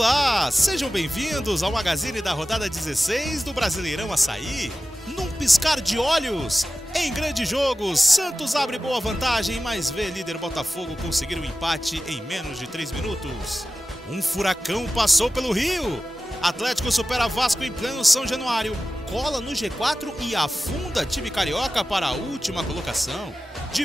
Olá, sejam bem-vindos ao magazine da rodada 16 do Brasileirão Açaí. Num piscar de olhos, em grande jogo, Santos abre boa vantagem, mas vê líder Botafogo conseguir o um empate em menos de 3 minutos. Um furacão passou pelo Rio. Atlético supera Vasco em pleno São Januário, cola no G4 e afunda time carioca para a última colocação. De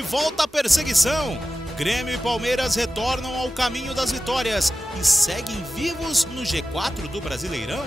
volta à perseguição, Grêmio e Palmeiras retornam ao caminho das vitórias e seguem vivos no G4 do Brasileirão.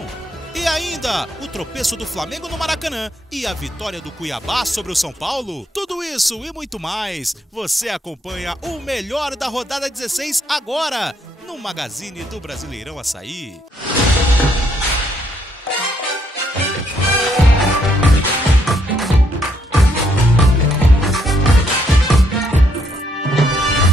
E ainda, o tropeço do Flamengo no Maracanã e a vitória do Cuiabá sobre o São Paulo. Tudo isso e muito mais, você acompanha o melhor da rodada 16 agora, no Magazine do Brasileirão Açaí.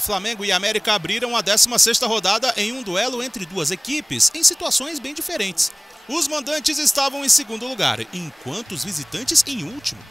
Flamengo e América abriram a 16ª rodada em um duelo entre duas equipes em situações bem diferentes. Os mandantes estavam em segundo lugar, enquanto os visitantes em último.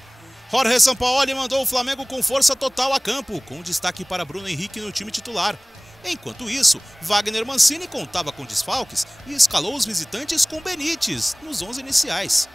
Jorge Sampaoli mandou o Flamengo com força total a campo, com destaque para Bruno Henrique no time titular. Enquanto isso, Wagner Mancini contava com desfalques e escalou os visitantes com Benítez nos 11 iniciais.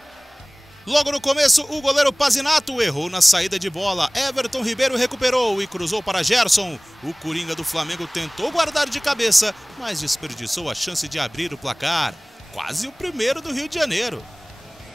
Logo no começo, o goleiro Pazinato errou na saída de bola. Everton Ribeiro recuperou e cruzou para Gerson. O Coringa do Flamengo tentou guardar de cabeça, mas desperdiçou a chance de abrir o placar. Quase o primeiro do Rio de Janeiro.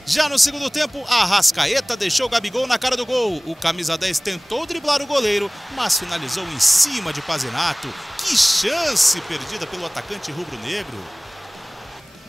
Já no segundo tempo, a Rascaeta deixou Gabigol na cara do gol. O camisa 10 tentou driblar o goleiro, mas finalizou em cima de Pazinato. Que chance perdida pelo atacante rubro-negro.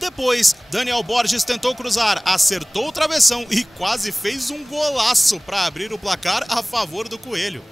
Depois, Daniel Borges tentou cruzar, acertou o travessão e quase fez um golaço para abrir o placar a favor do Coelho.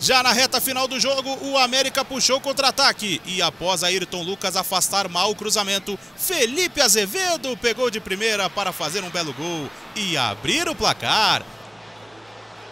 Já na reta final do jogo, o América puxou contra-ataque e após Ayrton Lucas afastar mal o cruzamento, Felipe Azevedo pegou de primeira para fazer um belo gol e abrir o placar.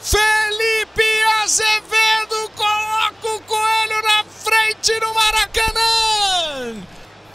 Felipe Azevedo coloca o Coelho na frente no Maracanã!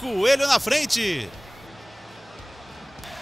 Coelho na frente.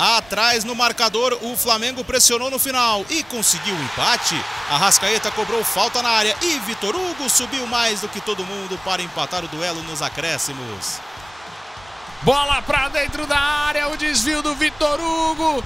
Atrás no marcador, o Flamengo pressionou no final e conseguiu o empate. A Rascaeta cobrou falta na área e Vitor Hugo subiu mais do que todo mundo para empatar o duelo nos acréscimos. Bola para dentro da área, o desvio do Vitor Hugo.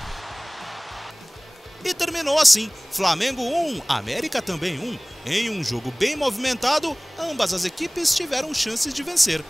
E terminou assim: Flamengo 1, América também 1. Em um jogo bem movimentado, ambas as equipes tiveram chances de vencer.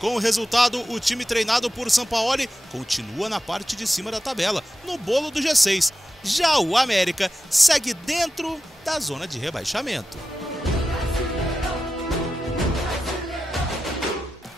Com o resultado, o time treinado por Sampaoli continua na parte de cima da tabela, no bolo do G6. Já o América segue dentro da zona de rebaixamento.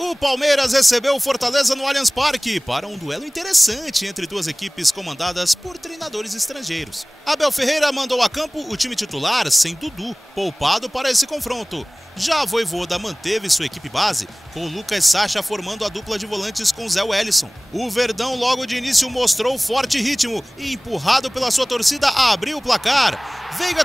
O Palmeiras recebeu o Fortaleza no Allianz Parque para um duelo interessante entre duas equipes comandadas por treinadores estrangeiros. Abel Ferreira mandou a campo o time titular sem Dudu, poupado para esse confronto. Já a Voivoda manteve sua equipe base, com Lucas Sacha formando a dupla de volantes com Zé Wellison. O Verdão logo de início mostrou forte ritmo e, empurrado pela sua torcida, abriu o placar. Veiga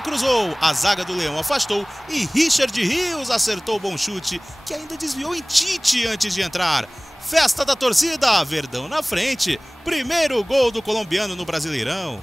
cruzou, a zaga do Leão afastou e Richard Rios acertou o bom chute, que ainda desviou em Tite antes de entrar. Festa da torcida, Verdão na frente. Primeiro gol do colombiano no Brasileirão.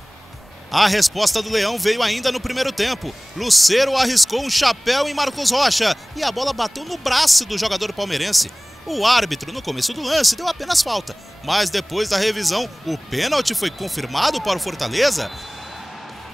A resposta do Leão veio ainda no primeiro tempo. Lucero arriscou um chapéu em Marcos Rocha e a bola bateu no braço do jogador palmeirense. O árbitro, no começo do lance, deu apenas falta, mas depois da revisão, o pênalti foi confirmado para o Fortaleza.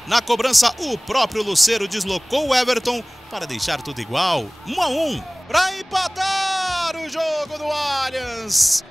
Na cobrança, o próprio Lucero deslocou o Everton para deixar tudo igual, 1 a 1, para empatar o jogo do Allianz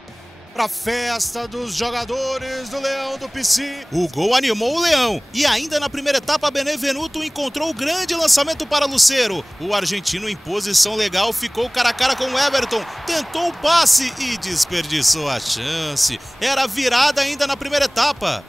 para festa dos jogadores do Leão do PC. O gol animou o Leão e ainda na primeira etapa Benevenuto encontrou o grande lançamento para Lucero. O argentino em posição legal ficou cara a cara com o Everton, tentou o passe e desperdiçou a chance. Era virada ainda na primeira etapa.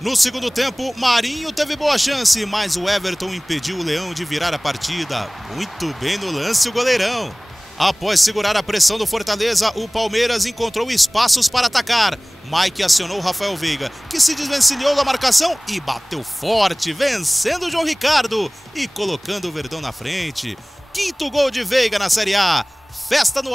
No segundo tempo, Marinho teve boa chance, mas o Everton impediu o Leão de virar a partida. Muito bem no lance o goleirão. Após segurar a pressão do Fortaleza, o Palmeiras encontrou espaços para atacar. Mike acionou Rafael Veiga, que se desvencilhou da marcação e bateu forte, vencendo o João Ricardo e colocando o Verdão na frente. Quinto gol de Veiga na Série A. Festa no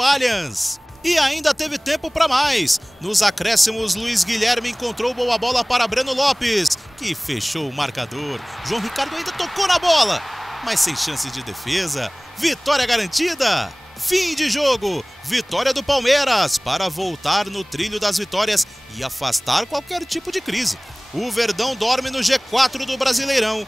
Allianz. E ainda teve tempo para mais. Nos acréscimos, Luiz Guilherme encontrou boa bola para Breno Lopes, que fechou o marcador. João Ricardo ainda tocou na bola, mas sem chances de defesa. Vitória garantida. Fim de jogo. Vitória do Palmeiras para voltar no trilho das vitórias e afastar qualquer tipo de crise. O Verdão dorme no G4 do Brasileirão,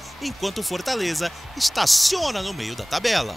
enquanto Fortaleza estaciona no meio da tabela.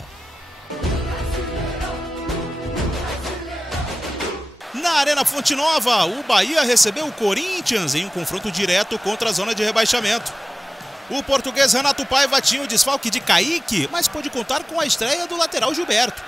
Na Arena Fonte Nova, o Bahia recebeu o Corinthians em um confronto direto contra a zona de rebaixamento. O português Renato Paiva tinha o desfalque de Kaique, mas pôde contar com a estreia do lateral Gilberto.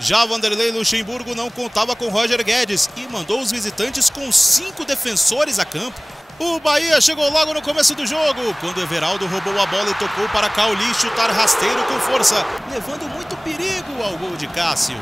Já Vanderlei Luxemburgo não contava com Roger Guedes e mandou os visitantes com cinco defensores a campo. O Bahia chegou logo no começo do jogo, quando Everaldo roubou a bola e tocou para Cauli chutar rasteiro com força, levando muito perigo ao gol de Cássio.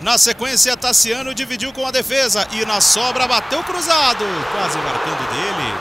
Na sequência, Tassiano dividiu com a defesa e na sobra bateu cruzado, quase marcando dele.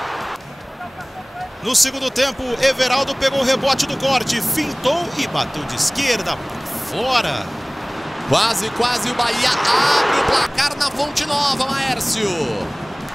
No segundo tempo, Everaldo pegou o rebote do corte, fintou e bateu de esquerda fora. Quase, quase o Bahia abre o placar na Fonte Nova, Maércio.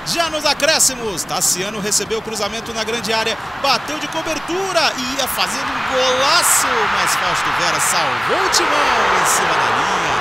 Já nos acréscimos, Tassiano recebeu o cruzamento na grande área, bateu de cobertura e ia fazendo um golaço, mas Fausto Vera salvou o timão em cima da linha.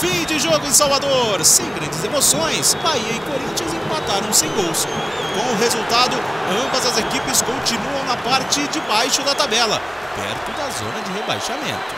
Fim de jogo em Salvador, sem grandes emoções, Bahia e Corinthians empataram sem gols. Com o resultado, ambas as equipes continuam na parte de baixo da tabela, perto da zona de rebaixamento.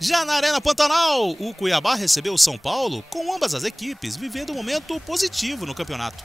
Já na Arena Pantanal, o Cuiabá recebeu o São Paulo, com ambas as equipes vivendo um momento positivo no campeonato.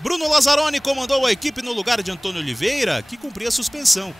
Bruno Lazzaroni comandou a equipe no lugar de Antônio Oliveira, que cumpria suspensão.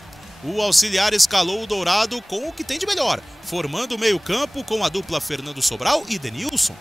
O auxiliar escalou o Dourado com o que tem de melhor, formando o meio-campo com a dupla Fernando Sobral e Denilson.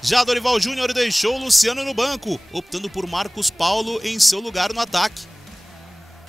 Já Dorival Júnior deixou Luciano no banco, optando por Marcos Paulo em seu lugar no ataque.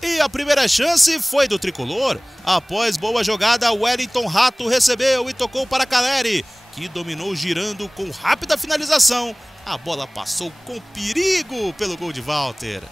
E a primeira chance foi do tricolor. Após boa jogada, Wellington Rato recebeu e tocou para Caleri, que dominou girando com rápida finalização. A bola passou com perigo pelo gol de Walter.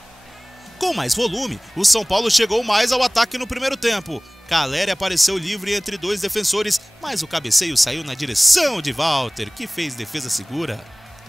Com mais volume, o São Paulo chegou mais ao ataque no primeiro tempo. Caleri apareceu livre entre dois defensores, mas o cabeceio saiu na direção de Walter, que fez defesa segura.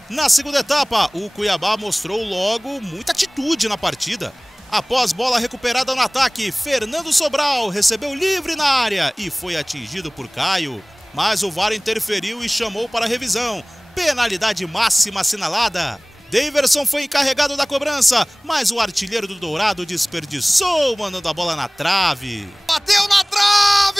Na segunda etapa, o Cuiabá mostrou logo muita atitude na partida. Após bola recuperada no ataque, Fernando Sobral recebeu livre na área e foi atingido por Caio. Mas o VAR interferiu e chamou para revisão. Penalidade máxima assinalada. Daverson foi encarregado da cobrança, mas o artilheiro do Dourado desperdiçou, mandando a bola na trave. Bateu na trave!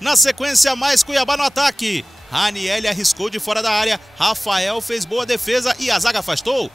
Na sequência, mais Cuiabá no ataque. Raniel arriscou de fora da área, Rafael fez boa defesa e a zaga afastou.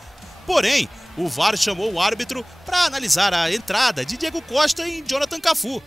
Porém, o VAR chamou o árbitro para analisar a entrada de Diego Costa em Jonathan Cafu.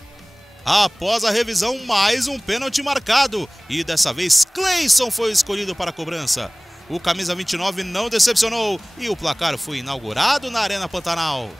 Após a revisão, mais um pênalti marcado e dessa vez Cleison foi escolhido para a cobrança. O camisa 29 não decepcionou e o placar foi inaugurado na Arena Pantanal.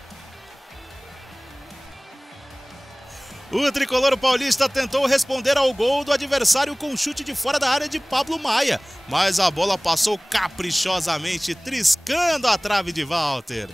O tricolor paulista tentou responder ao gol do adversário com chute de fora da área de Pablo Maia, mas a bola passou caprichosamente, triscando a trave de Walter.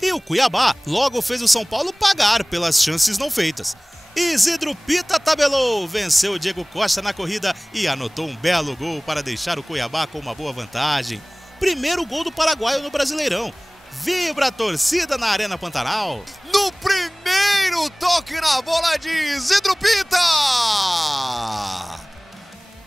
E o Cuiabá logo fez o São Paulo pagar pelas chances não feitas. Isidro Pita tabelou, venceu o Diego Costa na corrida e anotou um belo gol para deixar o Cuiabá com uma boa vantagem. Primeiro gol do paraguaio no Brasileirão. Vibra a torcida na Arena Pantanal. No primeiro toque na bola de Isidro Pita!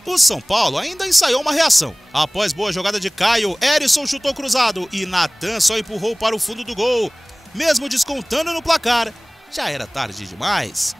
O São Paulo ainda ensaiou uma reação. Após boa jogada de Caio, Erisson chutou cruzado e Natan só empurrou para o fundo do gol. Mesmo descontando no placar, já era tarde demais.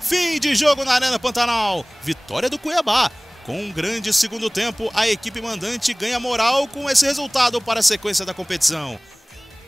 Fim de jogo na Arena Pantanal. Vitória do Cuiabá. Com um grande segundo tempo, a equipe mandante ganha moral com esse resultado para a sequência da competição.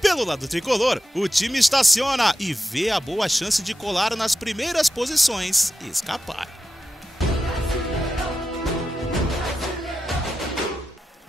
Pelo lado tricolor, o time estaciona e vê a boa chance de colar nas primeiras posições e escapar.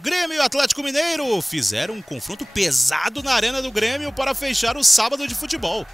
Grêmio e Atlético Mineiro fizeram um confronto pesado na Arena do Grêmio para fechar o sábado de futebol.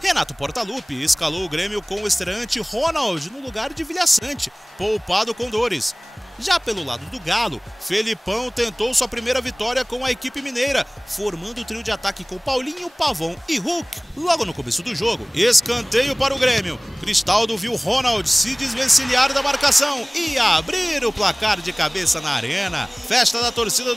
Renato Portaluppi escalou o Grêmio com o estreante Ronald no lugar de Vilhaçante, poupado com dores. Já pelo lado do Galo, Felipão tentou sua primeira vitória com a equipe mineira, formando o trio de ataque com Paulinho, Pavon e Hulk. Logo no começo do jogo, escanteio para o Grêmio. Cristaldo viu Ronald se desvencilhar da marcação e abrir o placar de cabeça na arena. Festa da torcida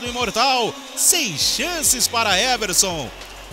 do Imortal, sem chances para Everson.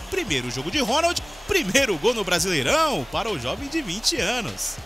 Primeiro jogo de Ronald, primeiro gol no Brasileirão para o jovem de 20 anos.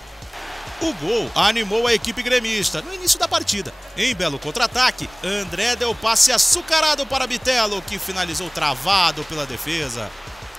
O gol animou a equipe gremista no início da partida. Em belo contra-ataque, André deu passe açucarado para Bitelo, que finalizou travado pela defesa.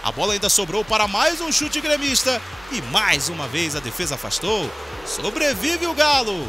A bola ainda sobrou para mais um chute gremista e mais uma vez a defesa afastou. Sobrevive o Galo.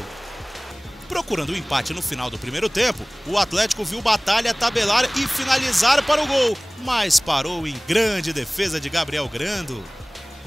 Procurando o empate no final do primeiro tempo, o Atlético viu Batalha tabelar e finalizar para o gol, mas parou em grande defesa de Gabriel Grando.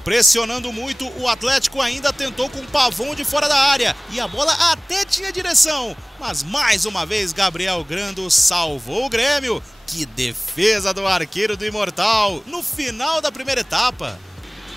Pressionando muito, o Atlético ainda tentou com Pavon de fora da área e a bola até tinha direção. Mas mais uma vez Gabriel Grando salvou o Grêmio. Que defesa do arqueiro do Imortal no final da primeira etapa.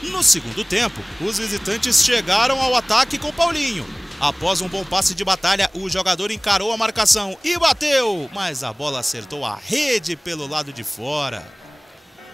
No segundo tempo, os visitantes chegaram ao ataque com Paulinho. Após um bom passe de batalha, o jogador encarou a marcação e bateu, mas a bola acertou a rede pelo lado de fora.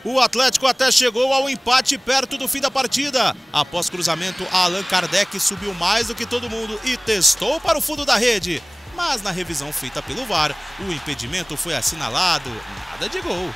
O Atlético até chegou ao empate perto do fim da partida. Após cruzamento, Allan Kardec subiu mais do que todo mundo e testou para o fundo da rede. Mas na revisão feita pelo VAR, o impedimento foi assinalado. Nada de gol.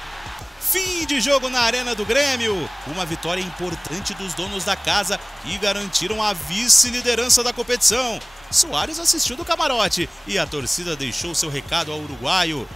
Fim de jogo na Arena do Grêmio. Uma vitória importante dos donos da casa que garantiram a vice-liderança da competição. Soares assistiu do camarote e a torcida deixou seu recado ao uruguaio.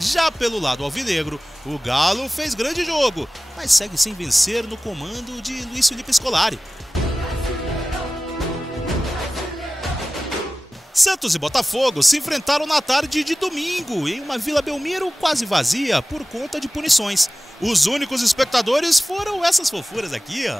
Já pelo lado alvinegro, o Galo fez grande jogo, mas segue sem vencer no comando de Luiz Felipe Scolari. Santos e Botafogo se enfrentaram na tarde de domingo em uma Vila Belmiro quase vazia por conta de punições. Os únicos espectadores foram essas fofuras aqui, ó.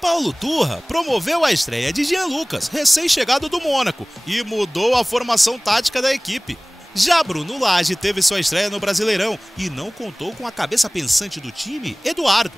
Paulo Turra promoveu a estreia de Jean Lucas, recém-chegado do Mônaco, e mudou a formação tática da equipe. Já Bruno Lage teve sua estreia no Brasileirão e não contou com a cabeça pensante do time, Eduardo.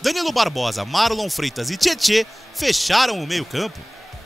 Danilo Barbosa, Marlon Freitas e Tietê fecharam o meio-campo.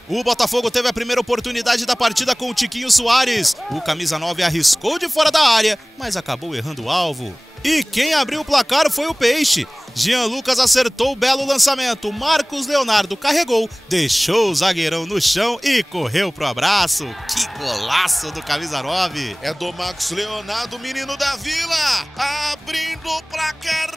O Botafogo teve a primeira oportunidade da partida com o Tiquinho Soares. O camisa 9 arriscou de fora da área, mas acabou errando o alvo. E quem abriu o placar foi o Peixe. Jean Lucas acertou o belo lançamento. Marcos Leonardo carregou, deixou o zagueirão no chão e correu pro abraço. Que golaço do camisa 9. É do Marcos Leonardo, menino da Vila. Abrindo o placar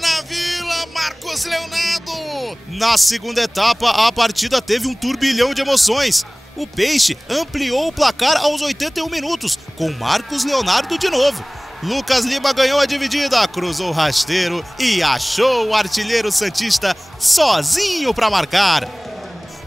na Vila, Marcos Leonardo. Na segunda etapa, a partida teve um turbilhão de emoções. O Peixe ampliou o placar aos 81 minutos, com Marcos Leonardo de novo. Lucas Lima ganhou a dividida, cruzou o rasteiro e achou o artilheiro Santista sozinho para marcar.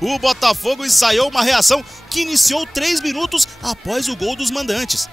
O Botafogo ensaiou uma reação que iniciou três minutos após o gol dos mandantes.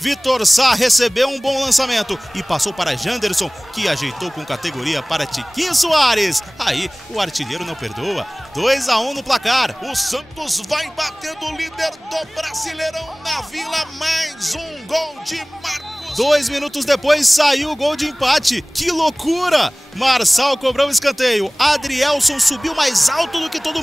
Vitor Sá recebeu um bom lançamento e passou para Janderson, que ajeitou com categoria para Tiquinho Soares. Aí o artilheiro não perdoa. 2 a 1 no placar. O Santos vai batendo o líder do Brasileirão na Vila. Mais um gol de Marcos. Dois minutos depois saiu o gol de empate. Que loucura! Marçal cobrou o escanteio. Adrielson subiu mais alto do que todo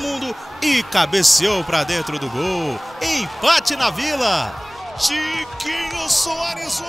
mundo e cabeceou para dentro do gol. Empate na Vila. Tiquinho Soares.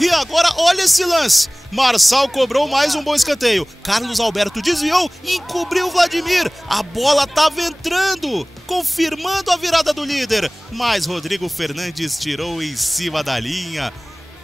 E agora olha esse lance. Marçal cobrou mais um bom escanteio. Carlos Alberto desviou e encobriu Vladimir. A bola estava entrando, confirmando a virada do líder. Mas Rodrigo Fernandes tirou em cima da linha.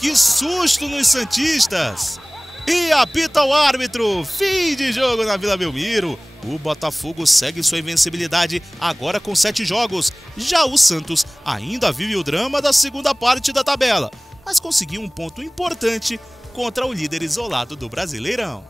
Que susto nos Santistas! E apita o árbitro. Fim de jogo na Vila Belmiro. O Botafogo segue sua invencibilidade agora com sete jogos. Já o Santos ainda vive o drama da segunda parte da tabela, mas conseguiu um ponto importante contra o líder isolado do Brasileirão.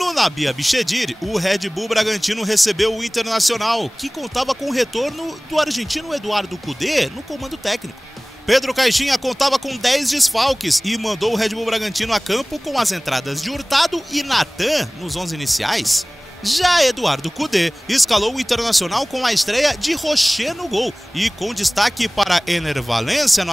No Nabia Bichedir, o Red Bull Bragantino recebeu o Internacional, que contava com o retorno do argentino Eduardo Cudê no comando técnico. Pedro Caixinha contava com 10 desfalques e mandou o Red Bull Bragantino a campo com as entradas de Hurtado e Natan nos 11 iniciais. Já Eduardo Cudê escalou o Internacional com a estreia de Rocher no gol e com destaque para Ener Valência no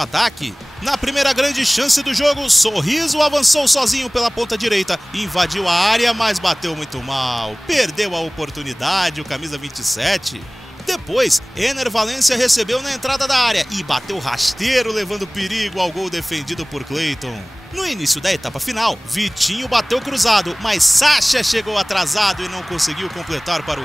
ataque. Na primeira grande chance do jogo, Sorriso avançou sozinho pela ponta direita, invadiu a área, mas bateu muito mal. Perdeu a oportunidade, o camisa 27. Depois, Ener Valência recebeu na entrada da área e bateu rasteiro, levando perigo ao gol defendido por Cleiton. No início da etapa final, Vitinho bateu cruzado, mas Sacha chegou atrasado e não conseguiu completar para o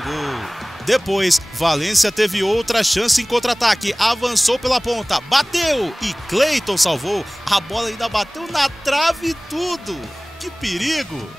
gol. Depois, Valência teve outra chance em contra-ataque, avançou pela ponta, bateu e Cleiton salvou. A bola ainda bateu na trave e tudo. Que perigo!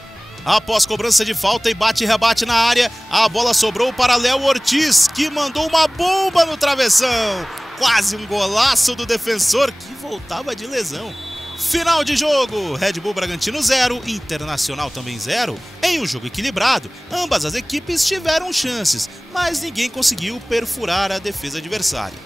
Após cobrança de falta e bate-rebate na área, a bola sobrou para Léo Ortiz, que mandou uma bomba no travessão. Quase um golaço do defensor que voltava de lesão. Final de jogo: Red Bull Bragantino 0, Internacional também 0. Em um jogo equilibrado, ambas as equipes tiveram chances, mas ninguém conseguiu perfurar a defesa adversária.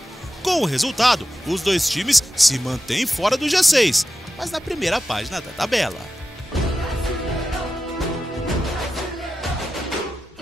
Com o resultado, os dois times se mantêm fora do G6, mas na primeira página da tabela.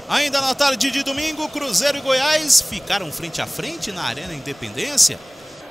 Ainda na tarde de domingo, Cruzeiro e Goiás ficaram frente a frente na Arena Independência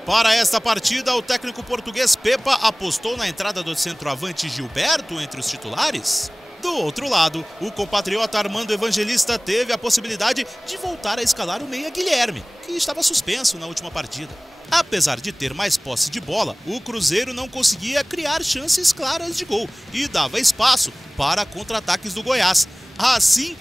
para esta partida, o técnico português Pepa apostou na entrada do centroavante Gilberto entre os titulares. Do outro lado, o compatriota Armando Evangelista teve a possibilidade de voltar a escalar o meia Guilherme, que estava suspenso na última partida. Apesar de ter mais posse de bola, o Cruzeiro não conseguia criar chances claras de gol e dava espaço para contra-ataques do Goiás. Assim,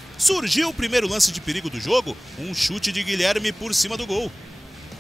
surgiu o primeiro lance de perigo do jogo, um chute de Guilherme por cima do gol.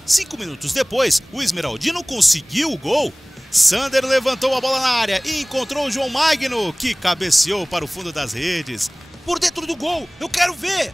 Cinco minutos depois, o Esmeraldino conseguiu o gol. Sander levantou a bola na área e encontrou o João Magno, que cabeceou para o fundo das redes. Por dentro do gol, eu quero ver!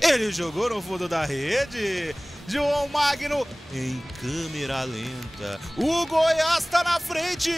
Ele jogou no fundo da rede. João Magno em câmera lenta. O Goiás está na frente.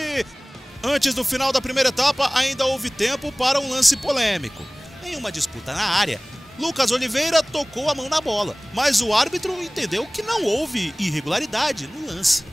Antes do final da primeira etapa, ainda houve tempo para um lance polêmico. Em uma disputa na área, Lucas Oliveira tocou a mão na bola, mas o árbitro entendeu que não houve irregularidade no lance.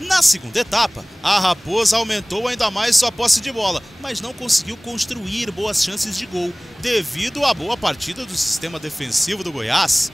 Na segunda etapa, a Raposa aumentou ainda mais sua posse de bola, mas não conseguiu construir boas chances de gol, devido à boa partida do sistema defensivo do Goiás.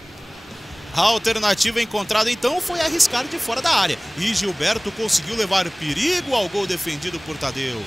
A alternativa encontrada então foi arriscar de fora da área, e Gilberto conseguiu levar perigo ao gol defendido por Tadeu.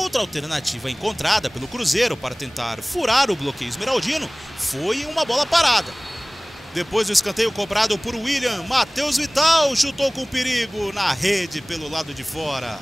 Outra alternativa encontrada pelo Cruzeiro para tentar furar o bloqueio esmeraldino foi uma bola parada. Depois do escanteio cobrado por William, Matheus Vital chutou com perigo na rede pelo lado de fora.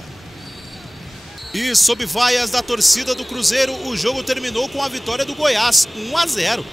E sob vaias da torcida do Cruzeiro, o jogo terminou com a vitória do Goiás, 1 a 0.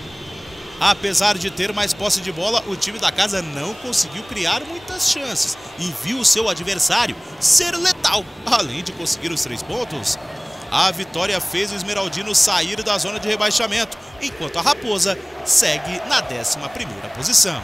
Apesar de ter mais posse de bola, o time da casa não conseguiu criar muitas chances e viu seu adversário ser letal, além de conseguir os três pontos. A vitória fez o Esmeraldino sair da zona de rebaixamento, enquanto a Raposa segue na 11ª posição.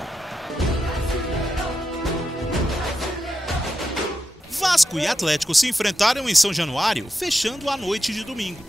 Vasco e Atlético se enfrentaram em São Januário, fechando a noite de domingo.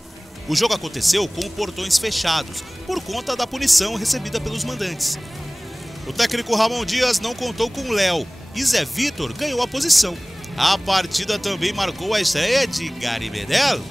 O jogo aconteceu com portões fechados, por conta da punição recebida pelos mandantes. O técnico Ramon Dias não contou com Léo e Zé Vitor ganhou a posição. A partida também marcou a estreia de Gary Medel.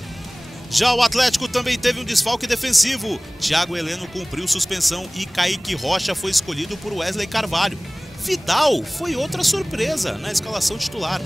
Já o Atlético também teve um desfalque defensivo. Thiago Heleno cumpriu suspensão e Kaique Rocha foi escolhido por Wesley Carvalho. Vidal foi outra surpresa na escalação titular.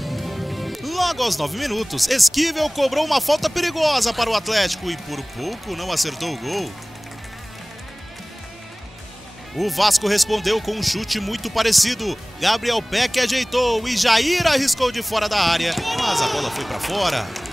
Logo aos 9 minutos, Esquivel cobrou uma falta perigosa para o Atlético e por pouco não acertou o gol. O Vasco respondeu com um chute muito parecido. Gabriel Peck ajeitou e Jair arriscou de fora da área, mas a bola foi para fora.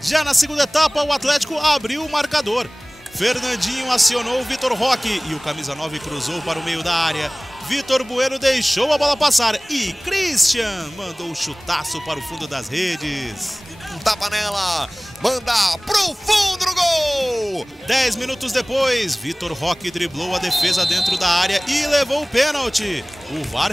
Já na segunda etapa, o Atlético abriu o marcador. Fernandinho acionou o Vitor Roque e o camisa 9 cruzou para o meio da área. Vitor Bueno deixou a bola passar e Christian mandou um chutaço para o fundo das redes. Um tapa nela, manda pro fundo do gol! Dez minutos depois, Vitor Roque driblou a defesa dentro da área e levou o pênalti. O VAR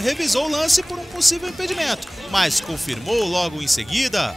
revisou o lance por um possível impedimento, mas confirmou logo em seguida.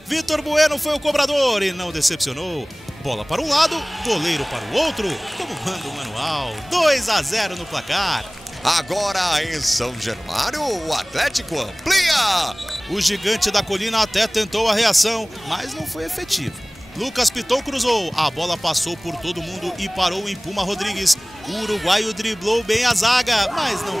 Vitor Bueno foi o cobrador e não decepcionou. Bola para um lado, goleiro para o outro, como manda o manual. 2 a 0 no placar. Agora em São Januário, o Atlético amplia. O gigante da colina até tentou a reação, mas não foi efetivo. Lucas Piton cruzou, a bola passou por todo mundo e parou em Puma Rodrigues. O uruguaio driblou bem a zaga, mas não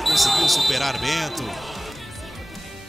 conseguiu superar Bento.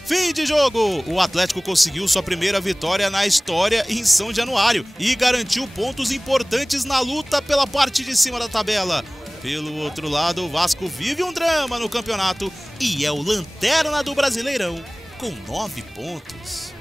Fim de jogo! O Atlético conseguiu sua primeira vitória na história em São Januário e garantiu pontos importantes na luta pela parte de cima da tabela. Pelo outro lado, o Vasco vive um drama no campeonato e é o lanterna do Brasileirão, com nove pontos.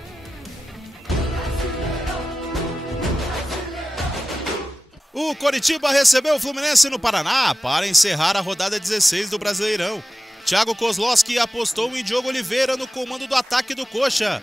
O Coritiba recebeu o Fluminense no Paraná para encerrar a rodada 16 do Brasileirão. Thiago Kozlowski apostou em Diogo Oliveira no comando do ataque do Coxa.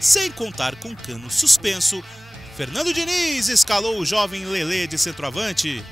Sem contar com cano suspenso, Fernando Diniz escalou o jovem Lelê de centroavante.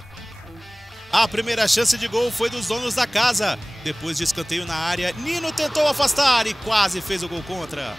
A primeira chance de gol foi dos donos da casa. Depois de escanteio na área, Nino tentou afastar e quase fez o gol contra.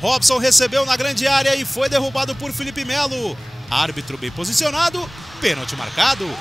Robson recebeu na grande área e foi derrubado por Felipe Melo. Árbitro bem posicionado, pênalti marcado.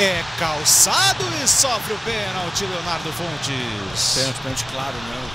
É calçado e sofre o pênalti, Leonardo Fontes. Pênalti, pênalti claro, né?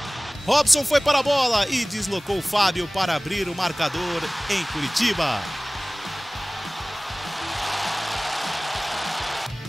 Robson foi para a bola e deslocou Fábio para abrir o marcador em Curitiba.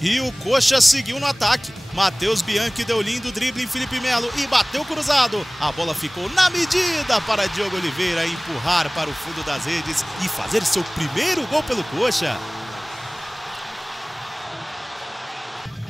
E o Coxa seguiu no ataque. Matheus Bianchi deu lindo drible em Felipe Melo e bateu cruzado. A bola ficou na medida para Diogo Oliveira empurrar para o fundo das redes e fazer seu primeiro gol pelo Coxa.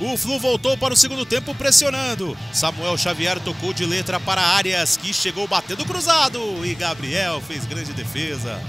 O Flu voltou para o segundo tempo pressionando. Samuel Xavier tocou de letra para Arias, que chegou batendo cruzado. E Gabriel fez grande defesa.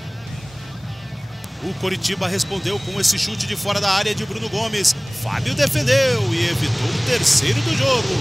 O Coritiba respondeu com esse chute de fora da área de Bruno Gomes. Fábio defendeu e evitou o terceiro do jogo.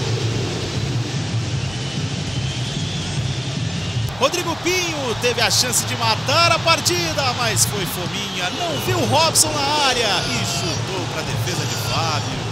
Rodrigo Pinho teve a chance de matar a partida, mas foi fominha, não viu Robson na área e chutou para a defesa de Fábio.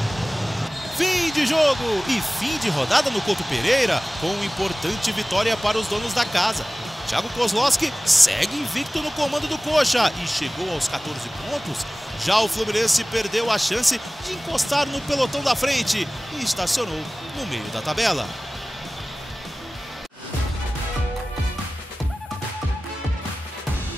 Fim de jogo e fim de rodada no Couto Pereira, com importante vitória para os donos da casa. Thiago Kozlowski segue invicto no comando do Coxa e chegou aos 14 pontos. Já o Fluminense perdeu a chance de encostar no pelotão da frente e estacionou no meio da tabela.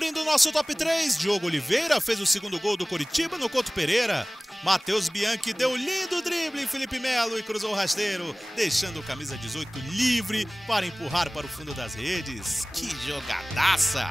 Abrindo o nosso top 3, Diogo Oliveira fez o segundo gol do Coritiba no Couto Pereira. Matheus Bianchi deu lindo drible em Felipe Melo e cruzou o rasteiro, deixando o camisa 18 livre para empurrar para o fundo das redes. Que jogadaça!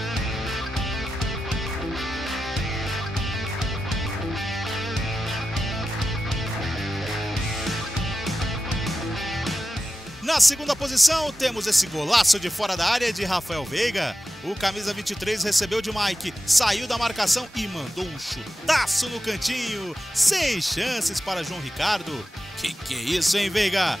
Na segunda posição, temos esse golaço de fora da área de Rafael Veiga. O camisa 23 recebeu de Mike, saiu da marcação e mandou um chutaço no cantinho. Sem chances para João Ricardo. Que que é isso, hein, Veiga?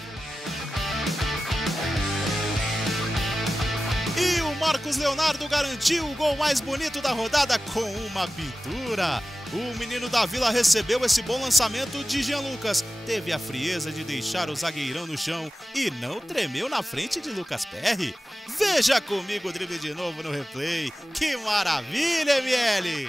E o Marcos Leonardo garantiu o gol mais bonito da rodada com uma pintura. O menino da Vila recebeu esse bom lançamento de Jean Lucas. Teve a frieza de deixar o zagueirão no chão e não tremeu na frente de Lucas Perry. Veja comigo o drible de novo no replay. Que maravilha, ML!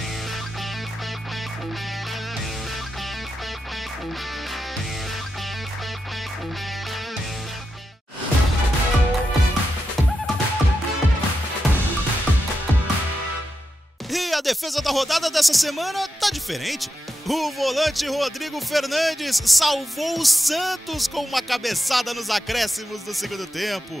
E a defesa da rodada dessa semana tá diferente. O volante Rodrigo Fernandes salvou o Santos com uma cabeçada nos acréscimos do segundo tempo.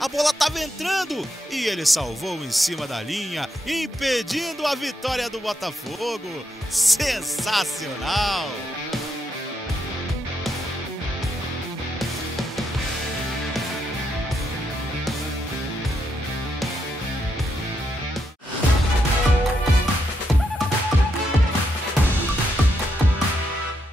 A bola estava entrando e ele salvou em cima da linha, impedindo a vitória do Botafogo. Sensacional!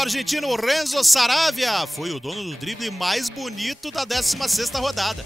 Argentino Renzo Saravia foi o dono do drible mais bonito da 16ª rodada.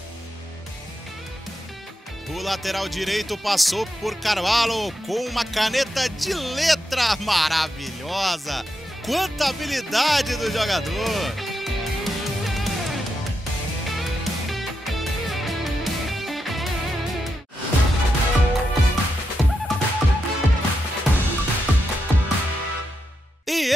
O lateral direito passou por Carvalho com uma caneta de letra maravilhosa. Quanta habilidade do jogador!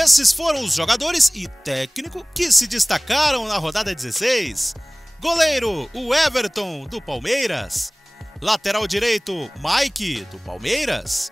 Esses foram os jogadores e técnico que se destacaram na rodada 16. Goleiro, o Everton, do Palmeiras. Lateral direito, Mike, do Palmeiras.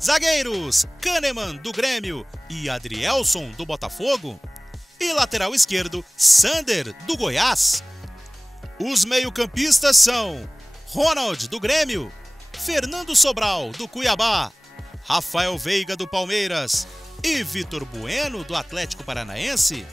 Zagueiros, Kahneman, do Grêmio e Adrielson, do Botafogo. E lateral esquerdo, Sander, do Goiás. Os meio-campistas são Ronald, do Grêmio, Fernando Sobral, do Cuiabá, Rafael Veiga, do Palmeiras e Vitor Bueno, do Atlético Paranaense.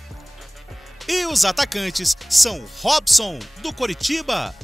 E os atacantes são Robson, do Coritiba,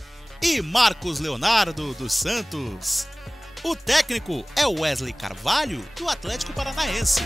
e Marcos Leonardo, do Santos. O técnico é Wesley Carvalho, do Atlético Paranaense.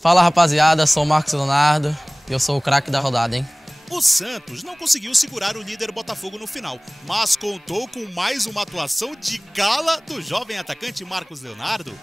Fala rapaziada, sou o Marcos Leonardo e eu sou o craque da rodada, hein? O Santos não conseguiu segurar o líder Botafogo no final, mas contou com mais uma atuação de gala do jovem atacante Marcos Leonardo.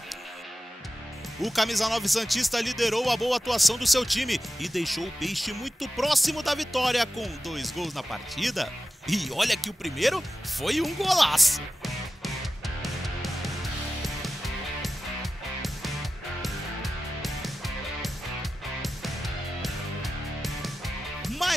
O camisa 9 Santista liderou a boa atuação do seu time e deixou o Peixe muito próximo da vitória com dois gols na partida. E olha que o primeiro foi um golaço.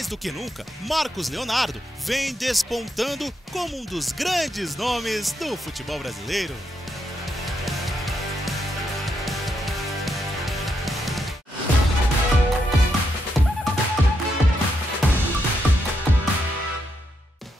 Mais do que nunca, Marcos Leonardo vem despontando como um dos grandes nomes do futebol brasileiro.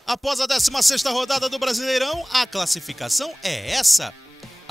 Após a 16ª rodada do Brasileirão, a classificação é essa.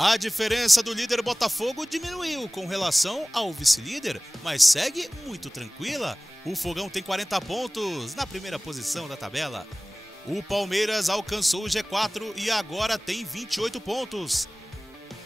A diferença do líder Botafogo diminuiu com relação ao vice-líder, mas segue muito tranquila. O Fogão tem 40 pontos na primeira posição da tabela. O Palmeiras alcançou o G4 e agora tem 28 pontos.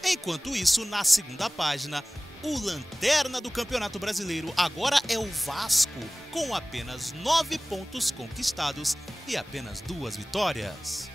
Enquanto isso, na segunda página, o lanterna do Campeonato Brasileiro agora é o Vasco, com apenas 9 pontos conquistados e apenas duas vitórias.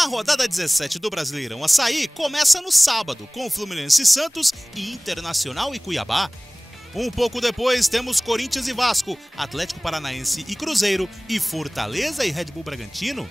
A rodada 17 do Brasileirão Açaí começa no sábado, com Fluminense Santos e Internacional e Cuiabá. Um pouco depois temos Corinthians e Vasco, Atlético Paranaense e Cruzeiro e Fortaleza e Red Bull Bragantino.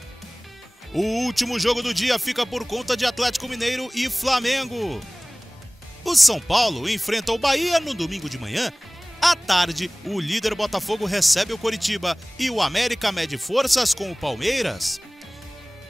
O último jogo do dia fica por conta de Atlético Mineiro e Flamengo. O São Paulo enfrenta o Bahia no domingo de manhã. À tarde, o líder Botafogo recebe o Coritiba e o América mede forças com o Palmeiras.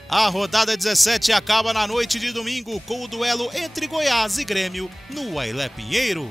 A rodada 17 acaba na noite de domingo com o duelo entre Goiás e Grêmio no Ailé Pinheiro.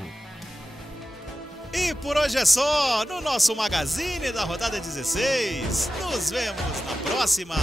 E por hoje é só no nosso magazine da rodada 16. Nos vemos na próxima.